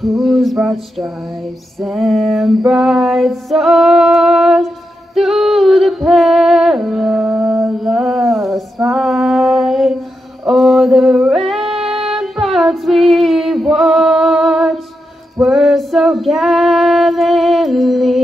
whose broad stripes and bright stars through the perilous fight. O'er the ramparts we watched were so gallantly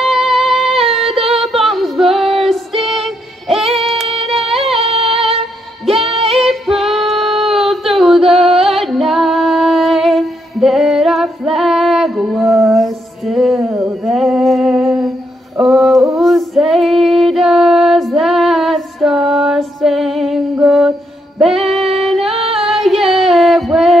was still there. Oh, say does that star-spangled banner yet wave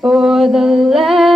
for the land?